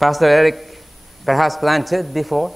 Pastor Eric perhaps planted before,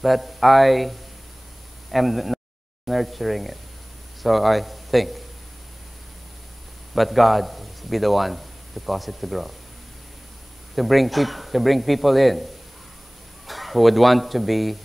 but I am nurturing it. So I think. But God be the one to cause it to grow. To bring, peop- to bring people in who would want to be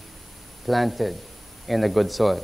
planted in a good soil.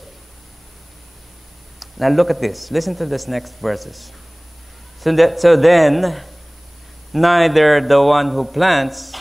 Now look at this. Listen to this next verses. So, that, so then, neither the one who plants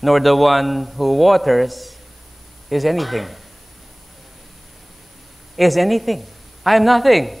nor the one who waters is anything. Is anything. I am nothing.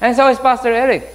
And so is Pastor Eric.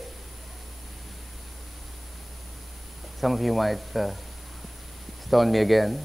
Some of you might uh, stone me again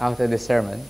after this sermon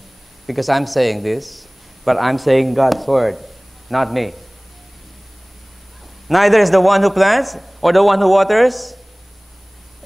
because I'm saying this, but I'm saying God's word, not me. Neither is the one who plants or the one who waters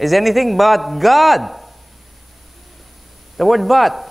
is anything but God. The word but.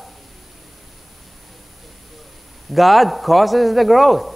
God causes the growth.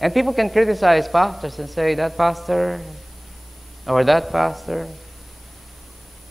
And people can criticize pastors and say, that pastor or that pastor,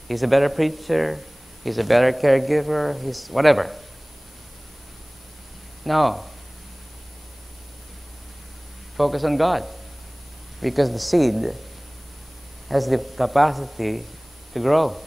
he's a better preacher, he's a better caregiver, he's whatever. No. Focus on God. Because the seed has the capacity to grow.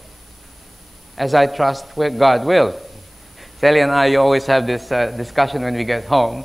As I trust God will. Sally and I always have this uh, discussion when we get home.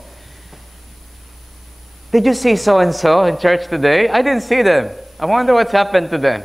Did you see so and so in church today? I didn't see them. I wonder what's happened to them.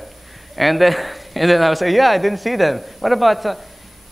And then, and then I would say, Yeah, I didn't see them. What about so?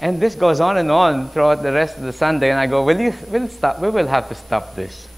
And this goes on and on throughout the rest of the Sunday. And I go, Will you will stop? We will have to stop this.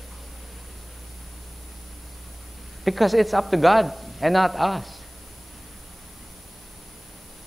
Because it's up to God and not us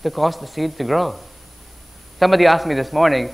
to cause the seed to grow. Somebody asked me this morning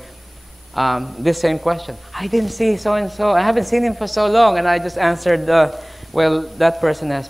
um, this same question. I didn't see so and so. I haven't seen him for so long. And I just answered, uh, well, that person has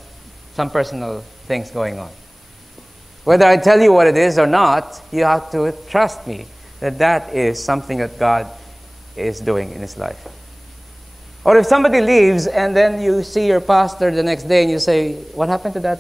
some personal things going on. Whether I tell you what it is or not, you have to trust me that that is something that God is doing in his life. Or if somebody leaves and then you see your pastor the next day and you say, What happened to that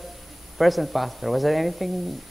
person, pastor, was there anything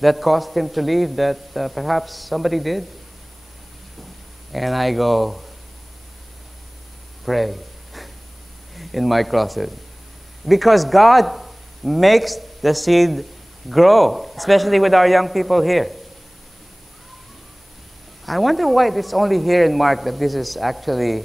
that caused him to leave that uh, perhaps somebody did? And I go, pray in my closet. Because God makes the seed grow, especially with our young people here. I wonder why it's only here in Mark that this is actually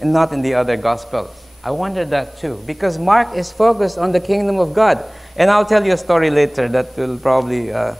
and not in the other Gospels. I wonder that too, because Mark is focused on the kingdom of God. And I'll tell you a story later that will probably uh,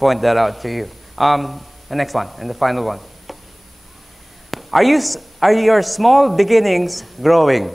point that out to you. Um, the next one, and the final one. Are, you, are your small beginnings growing?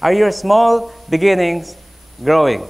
Are your small beginnings growing?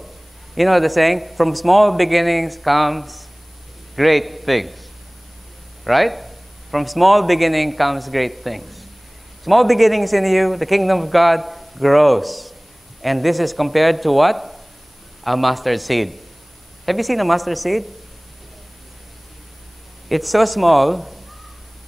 You know the saying, from small beginnings comes great things. Right? From small beginning comes great things. Small beginnings in you, the kingdom of God grows. And this is compared to what? A mustard seed. Have you seen a mustard seed? It's so small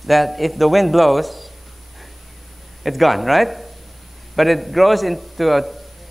that if the wind blows, it's gone, right? But it grows into a,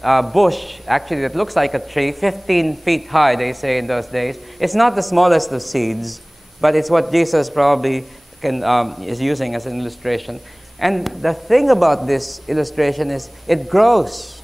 a bush, actually, that looks like a tree, 15 feet high, they say in those days. It's not the smallest of seeds, but it's what Jesus probably can, um, is using as an illustration. And the thing about this illustration is it grows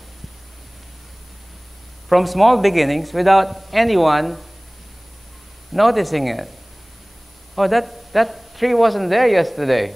from small beginnings without anyone noticing it. Oh, that, that tree wasn't there yesterday.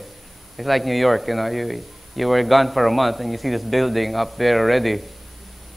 It's like New York, you know, you, you were gone for a month and you see this building up there already.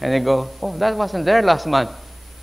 And you go, oh, that wasn't there last month.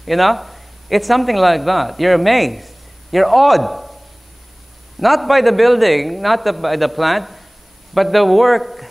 You know? It's something like that. You're amazed. You're awed. Not by the building, not the, by the plant, but the work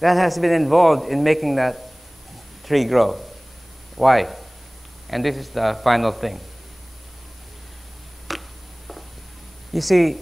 that has been involved in making that tree grow. Why? And this is the final thing. You see,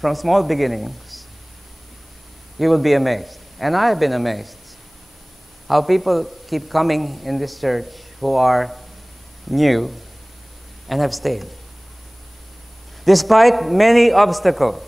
from small beginnings, you will be amazed. And I have been amazed how people keep coming in this church who are new and have stayed. Despite many obstacles,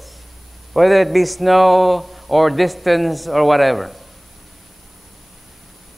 whether it be snow or distance or whatever.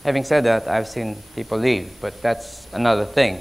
Having said that, I've seen people leave, but that's another thing.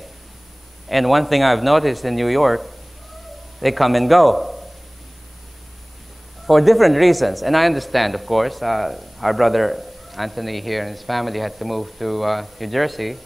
And one thing I've noticed in New York, they come and go for different reasons. And I understand, of course. Uh, our brother Anthony here and his family had to move to uh, New Jersey,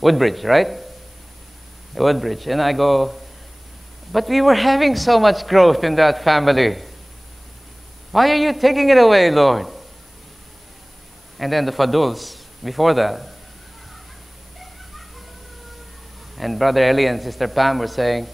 Woodbridge, right? Woodbridge. And I go, but we were having so much growth in that family. Why are you taking it away, Lord? And then the Faduls before that. And Brother Eli and Sister Pam were saying,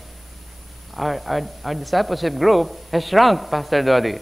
our, our, our discipleship group has shrunk, Pastor Dodie.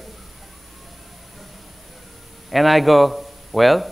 And I go, well,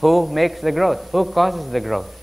who makes the growth? Who causes the growth?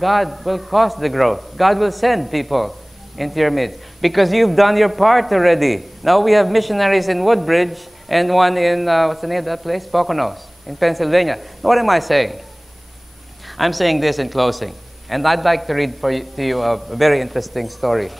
God will cause the growth. God will send people into your midst because you've done your part already. Now we have missionaries in Woodbridge and one in, uh, what's the name of that place? Poconos in Pennsylvania. What am I saying? I'm saying this in closing. And I'd like to read for you, to you a, very interesting story.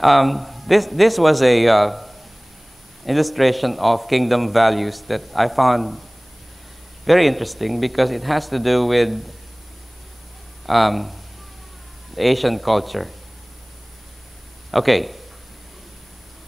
Um, this, this was a uh, illustration of kingdom values that I found very interesting because it has to do with um, Asian culture. Okay.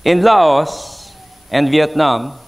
In Laos and Vietnam,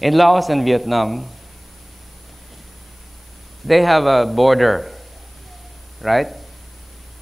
in Laos and Vietnam, they have a border, right?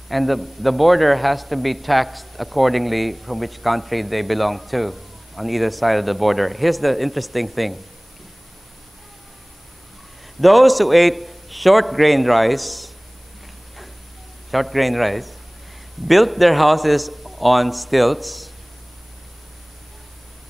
And the, the border has to be taxed accordingly from which country they belong to on either side of the border. Here's the interesting thing those who ate short grain rice, short grain rice, built their houses on stilts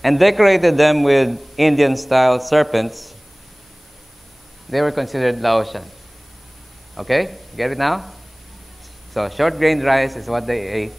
and decorated them with Indian style serpents, they were considered Laotian. Okay? Get it now? So, short grain rice is what they ate.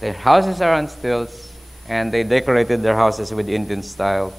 Their houses are on stilts, and they decorated their houses with Indian style.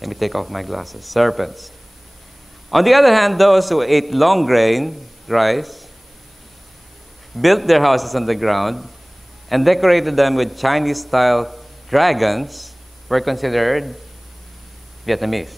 Let me take off my glasses. Serpents. On the other hand, those who ate long grain rice built their houses on the ground and decorated them with Chinese style dragons were considered Vietnamese.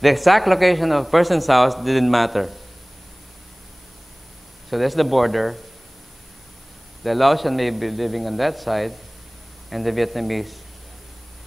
The exact location of a person's house didn't matter. So there's the border. The Laotian may be living on that side, and the Vietnamese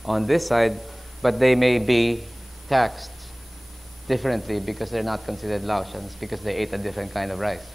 on this side, but they may be taxed differently because they're not considered Laotians because they ate a different kind of rice.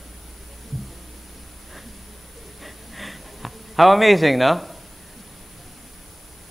How amazing, no?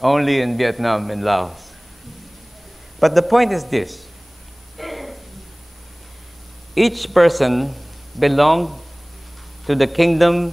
Only in Vietnam and Laos. But the point is this each person belonged to the kingdom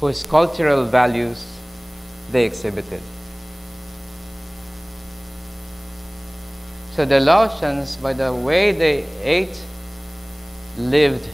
whose cultural values they exhibited. So the Laotians, by the way they ate, lived,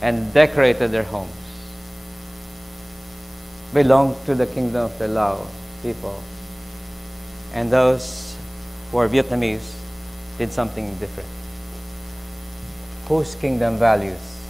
and decorated their homes, belonged to the kingdom of the Lao people. And those who are Vietnamese did something different. Whose kingdom values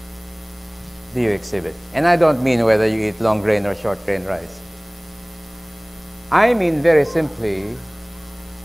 do you exhibit? And I don't mean whether you eat long grain or short grain rice. I mean very simply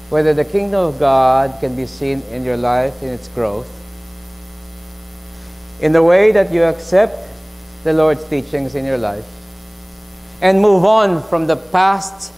whether the kingdom of God can be seen in your life in its growth, in the way that you accept the Lord's teachings in your life, and move on from the past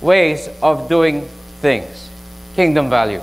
ways of doing things, kingdom values.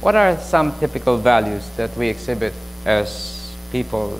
What are some typical values that we exhibit as people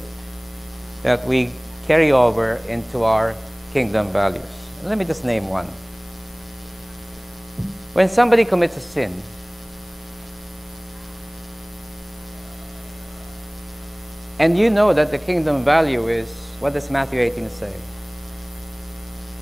that we carry over into our kingdom values? Let me just name one. When somebody commits a sin, and you know that the kingdom value is what does Matthew 18 say?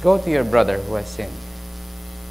Go to your brother who has sinned.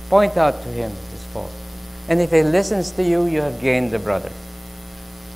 Point out to him his fault. And if he listens to you, you have gained the brother.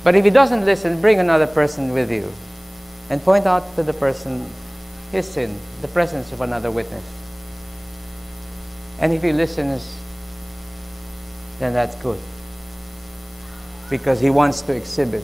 But if he doesn't listen, bring another person with you and point out to the person his sin, the presence of another witness. And if he listens, then that's good. Because he wants to exhibit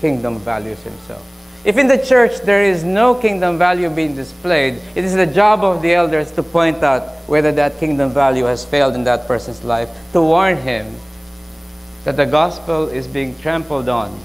kingdom values himself. If in the church there is no kingdom value being displayed, it is the job of the elders to point out whether that kingdom value has failed in that person's life, to warn him that the gospel is being trampled on.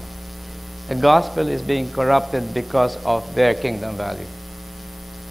The gospel is being corrupted because of their kingdom value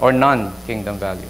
or non kingdom value.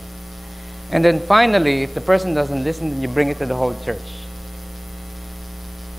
And then finally, if the person doesn't listen, then you bring it to the whole church.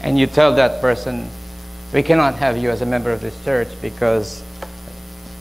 And you tell that person, we cannot have you as a member of this church because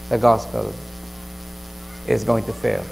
the gospel is going to fail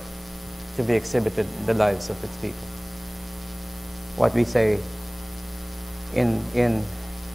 to be exhibited in the lives of its people. What we say in, in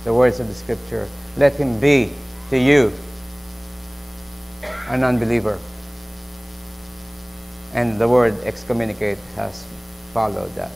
the words of the scripture, let him be to you an unbeliever. And the word excommunicate has followed that.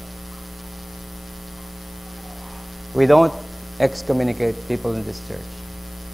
We don't excommunicate people in this church.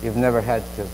You've never had to.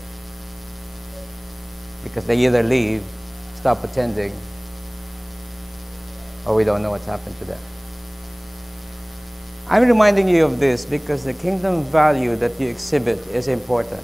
Because they either leave, stop attending, or we don't know what's happened to them. I'm reminding you of this because the kingdom value that you exhibit is important.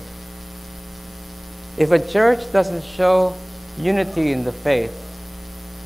If a church doesn't show unity in the faith,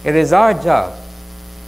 it is our job,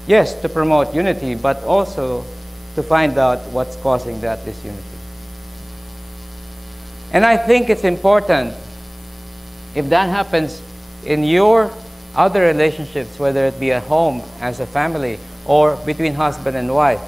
yes, to promote unity, but also to find out what's causing that disunity. And I think it's important if that happens in your other relationships, whether it be at home as a family or between husband and wife,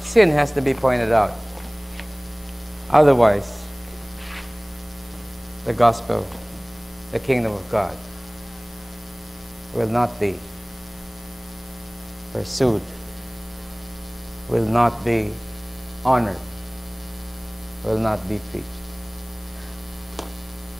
sin has to be pointed out. Otherwise, the gospel, the kingdom of God, will not be pursued, will not be honored, will not be preached.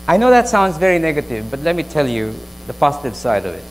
I know that sounds very negative, but let me tell you the positive side of it.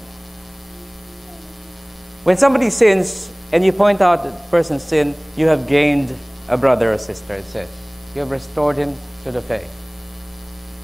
When somebody sins and you point out the person's sin, you have gained a brother or sister, it says. You have restored him to the faith.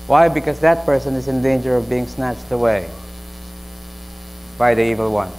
Why? Because that person is in danger of being snatched away by the evil one.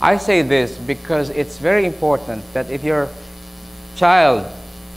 I say this because it's very important that if your child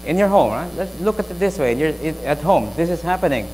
in your home, right? Let's look at it this way. You're at home. This is happening.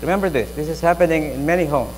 Remember this. This is happening in many homes.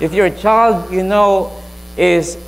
If your child, you know, is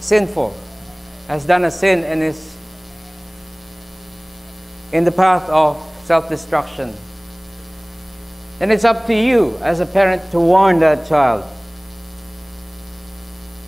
sinful, has done a sin and is in the path of self destruction, then it's up to you as a parent to warn that child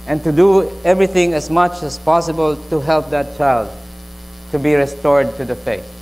and to do everything as much as possible to help that child to be restored to the faith.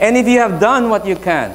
And if you have done what you can,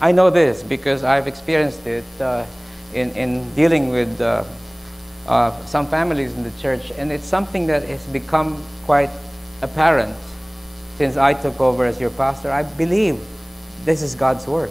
I know this because I've experienced it uh, in, in dealing with uh, uh, some families in the church, and it's something that has become quite apparent since I took over as your pastor. I believe this is God's work.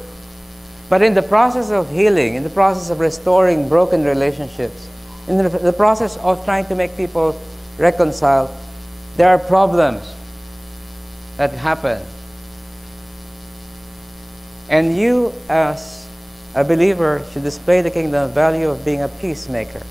But in the process of healing, in the process of restoring broken relationships, in the, the process of trying to make people reconcile, there are problems that happen. And you, as a believer, should display the kingdom value of being a peacemaker.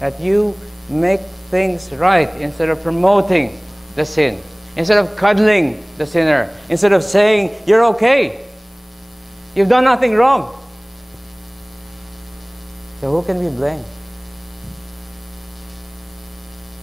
That you make things right instead of promoting the sin, instead of cuddling the sinner, instead of saying, You're okay, you've done nothing wrong. So who can we blame?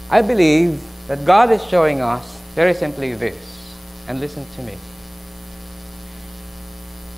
I believe that God is showing us very simply this, and listen to me.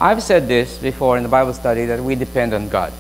I've said this before in the Bible study that we depend on God.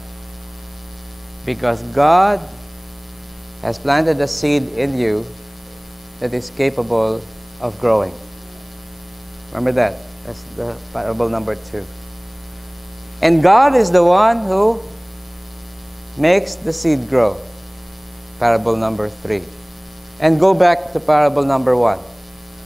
Because God has planted a seed in you that is capable of growing. Remember that? That's the parable number two. And God is the one who makes the seed grow. Parable number three. And go back to parable number one.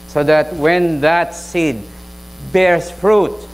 So that when that seed bears fruit,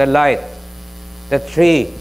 the light, the tree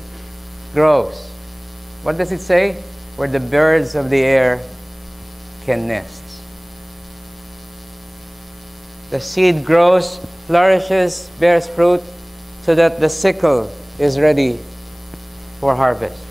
grows. What does it say? Where the birds of the air can nest. The seed grows, flourishes, bears fruit, so that the sickle is ready for harvest.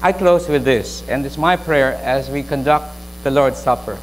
I close with this, and it's my prayer as we conduct the Lord's Supper.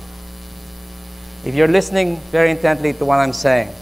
If you're listening very intently to what I'm saying,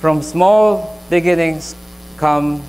from small beginnings come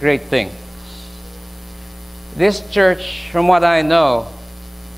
great things. This church, from what I know,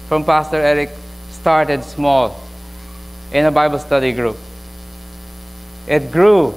from Pastor Eric, started small in a Bible study group. It grew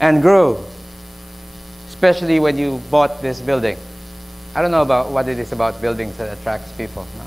and grew, especially when you bought this building. I don't know about what it is about buildings that attracts people. No.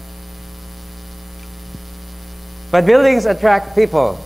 But buildings attract people.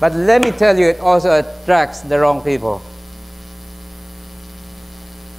But let me tell you, it also attracts the wrong people.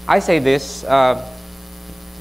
I say this uh,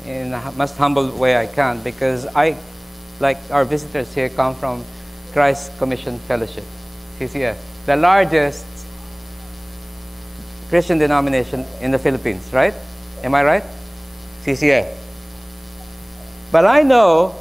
in the most humble way I can because I, like our visitors here, come from Christ Commission Fellowship, CCF, the largest Christian denomination in the Philippines, right? Am I right? CCF. But I know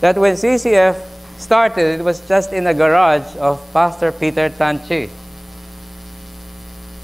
that when CCF started, it was just in the garage of Pastor Peter Tanchi.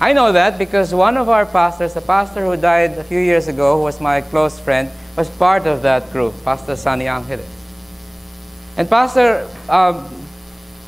I know that because one of our pastors, a pastor who died a few years ago, who was my close friend, was part of that group, Pastor Sunny Angeles. And Pastor um,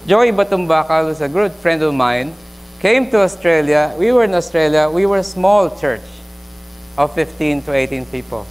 Joey Batumbakal, who's a good friend of mine, came to Australia. We were in Australia. We were a small church of 15 to 18 people.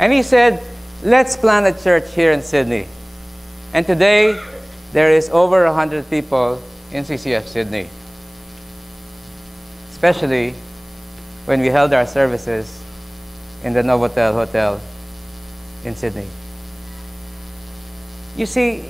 And he said, let's plant a church here in Sydney. And today, there is over 100 people in CCF Sydney. Especially when we held our services in the Novotel Hotel in Sydney. You see,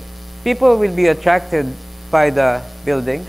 people will be attracted by the building,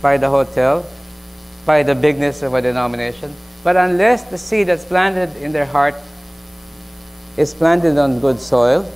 by the hotel, by the bigness of a denomination. But unless the seed that's planted in their heart is planted on good soil,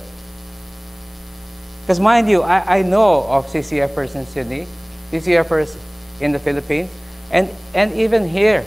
because mind you, I, I know of CCFers in Sydney, CCFers in the Philippines, and, and even here,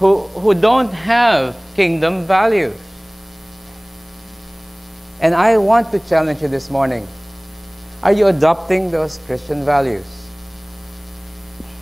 who, who don't have kingdom values. And I want to challenge you this morning. Are you adopting those Christian values?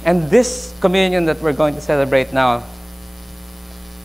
And this communion that we're going to celebrate now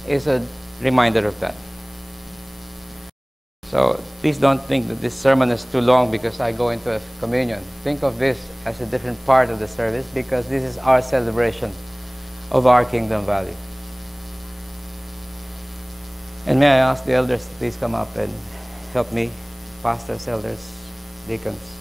is a reminder of that. So please don't think that this sermon is too long because I go into a communion. Think of this as a different part of the service because this is our celebration of our kingdom value. And may I ask the elders to please come up and help me, pastors, elders, deacons.